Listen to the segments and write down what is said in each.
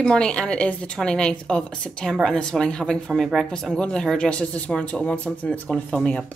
Good morning and it is the 29th of September and this is what I'm having for my breakfast. I'm going to the hairdressers this morning so I want something that's going to fill me up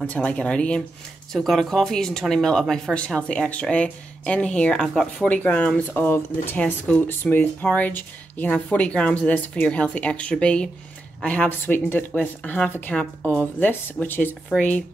until I get out again. So I've got a coffee using 20ml of my First Healthy Extra A. In here I've got 40 grams of the Tesco Smooth Porridge. You can have 40 grams of this for your Healthy Extra B. I have sweetened it with a half a cap of this which is free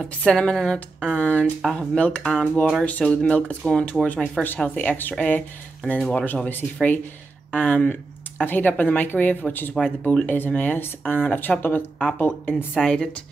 I have cinnamon in it and I have milk and water. So the milk is going towards my first healthy extra A and then the water's obviously free. Um, I've heated up in the microwave, which is why the bowl is a mess. And I've chopped up an apple inside it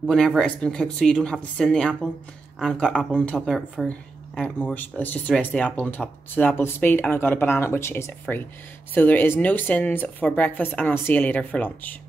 whenever it's been cooked so you don't have to sin the apple. And I've got apple on top there for uh, more, it's just the rest of the apple on top. So the apple is speed and I've got a banana which is free. So there is no sins for breakfast and I'll see you later for lunch.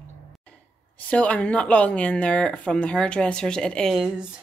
So I'm not logging in there from the hairdressers. It is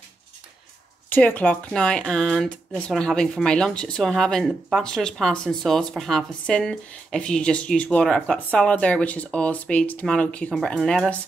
two o'clock now and this is what I'm having for my lunch. So I'm having the Batchelors pasta and sauce for half a sin. If you just use water, I've got salad there, which is all speed, tomato, cucumber and lettuce.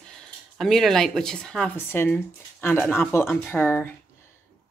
A Mueller Light, which is half a sin, and an apple and pear,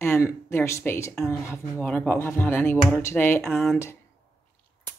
um, their speed. And I'm having water, but I haven't had any water today. And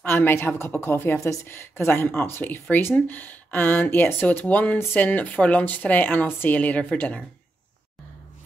I might have a cup of coffee after this because I am absolutely freezing. And yeah, so it's one sin for lunch today and I'll see you later for dinner.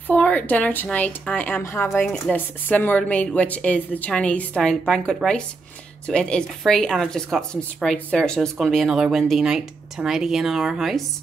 For dinner tonight, I am having this Slim World meal, which is the Chinese style banquet rice. So it is free and I've just got some sprouts there. So it's going to be another windy night tonight again in our house.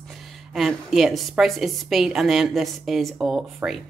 And um, yeah, the sprouts is speed and then this is all free.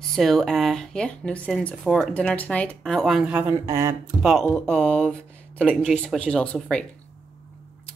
So uh, yeah, no sins for dinner tonight. I'm having a bottle of diluting juice, which is also free.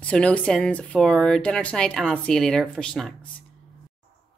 So no sins for dinner tonight and I'll see you later for snacks.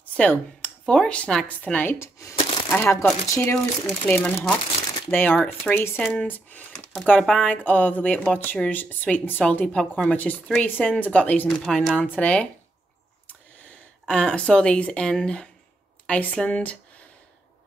So for snacks tonight, I have got the Cheetos, the Flaming Hot. They are three sins. I've got a bag of the Weight Watchers sweet and salty popcorn, which is three sins. I got these in Poundland today. Uh, I saw these in Iceland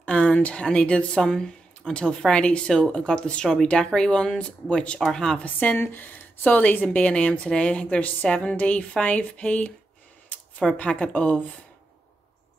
and I needed some until Friday. So I got the strawberry daiquiri ones, which are half a sin. Saw these in B&M today. I think they're 75p for a packet of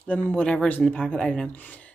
them, whatever's in the packet, I don't know.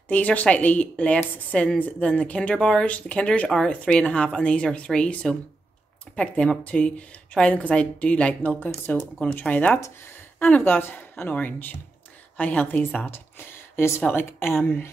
These are slightly less sins than the Kinder bars. The Kinders are three and a half and these are three. So pick them up to try them because I do like Milka. So I'm going to try that. And I've got an orange. How healthy is that? I just felt like um,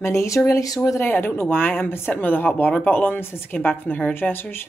my knees are really sore today. I don't know why. I'm sitting with a hot water bottle on since I came back from the hairdressers.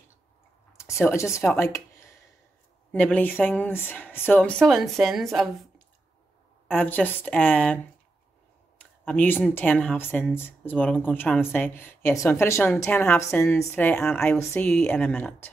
So I just felt like nibbly things. So I'm still in sins. I've I've just uh I'm using 10 and a half sins is what I'm going to try and say. Yeah, so I'm finishing on 10 and a half sins today and I will see you in a minute.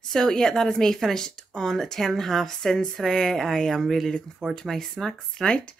So yeah, that is me finished on 10 and a half sins today. I am really looking forward to my snacks tonight.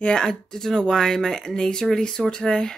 Yeah, I don't know why my knees are really sore today.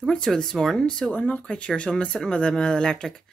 They weren't sore this morning, so I'm not quite sure. So I'm sitting with an electric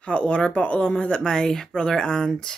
hot water bottle on me that my brother and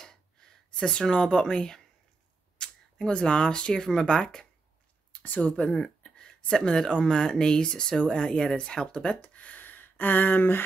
sister-in-law bought me. Think it was last year from my back. So I've been sitting with it on my knees. So uh, yeah, it's helped a bit. Um,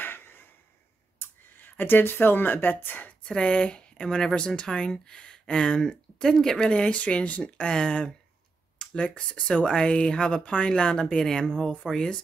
I did film a bit today and whenever I was in town. Um, didn't get really any strange uh, looks. So I have a Poundland and B&M haul for you.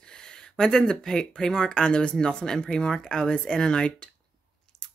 Went into Primark and there was nothing in Primark. I was in and out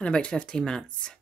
in about 15 minutes.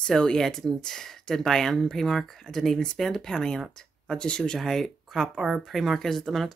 So yeah, I didn't didn't buy any Primark. I didn't even spend a penny in it. That just shows you how crap our Primark is at the minute.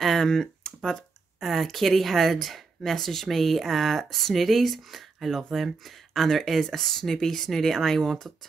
Um, but uh, Katie had messaged me uh, Snoozies. I love them. And there is a Snoopy Snoozie and I want it.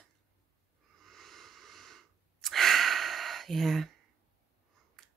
yeah.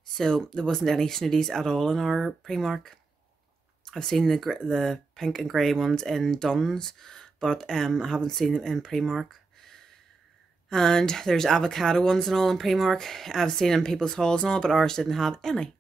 So there wasn't any Snoozies at all in our Primark. I've seen the the pink and grey ones in Dunnes but um, I haven't seen them in Primark. And there's avocado ones and all in Primark. I've seen in people's hauls and all, but ours didn't have any.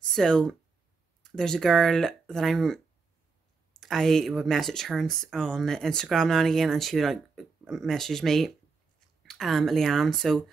So there's a girl that I'm, I would message her on Instagram now and again, and she would like message me, um, Leanne. So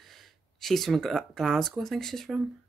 she's from Glasgow, I think she's from.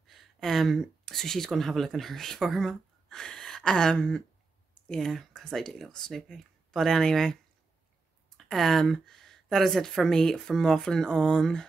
Um, so she's going to have a look in hers for me. Um, yeah, because I do love Snoopy. But anyway, um, that is it for me from waffling on.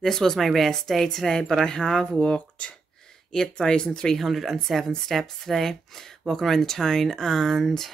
This was my rest day today, but I have walked 8,307 steps today, walking around the town and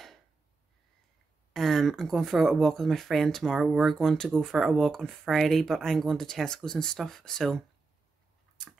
Um, I'm going for a walk with my friend tomorrow. We're going to go for a walk on Friday, but I'm going to Tesco's and stuff. So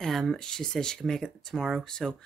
um, she says she can make it tomorrow. So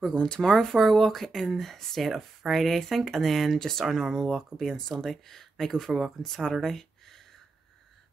we're going tomorrow for a walk instead of Friday, I think. And then just our normal walk will be on Sunday. Might go for a walk on Saturday.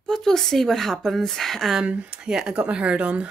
But we'll see what happens. Um, yeah, I got my hair done.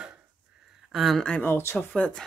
And I'm all chuffed with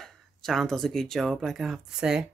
Jan does a good job, like I have to say.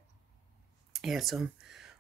Yeah, so I'm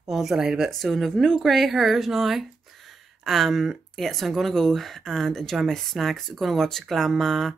all delighted with it. So I've no grey hairs now. Um, yeah, so I'm going to go and enjoy my snacks. I'm going to watch Glamma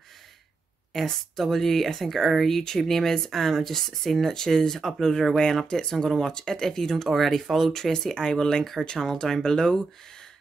SW, I think her YouTube name is. Um, I've just seen that she's uploaded her way an update, so I'm going to watch it. If you don't already follow Tracy, I will link her channel down below.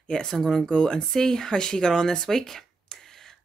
Yeah, so I'm going to go and see how she got on this week.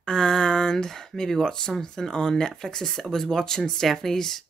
And maybe watch something on Netflix. I was watching Stephanie's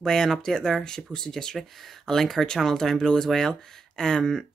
way an update there. She posted yesterday. I'll link her channel down below as well. Um,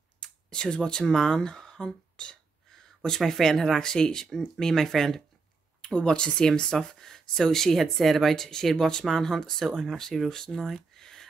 she was watching Manhunt, which my friend had actually, me and my friend would watch the same stuff. So she had said about, she had watched Manhunt, so I'm actually roasting now.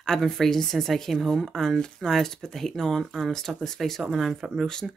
I've been freezing since I came home and now I have to put the heating on and I've stuck this face up and I'm from roasting.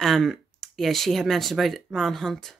Um, yeah, she had mentioned about Manhunt,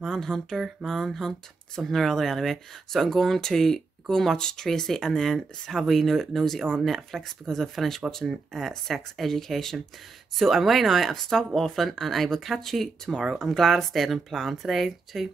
Manhunter, Manhunt, something or other anyway. So I'm going to go and watch Tracy and then have a nosy on Netflix because I've finished watching uh, Sex Education. So I'm way now, I've stopped waffling and I will catch you tomorrow. I'm glad I stayed on plan today too.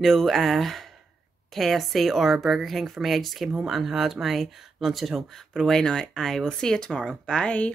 No uh, KFC or Burger King for me. I just came home and had my lunch at home. But away now, I will see you tomorrow. Bye.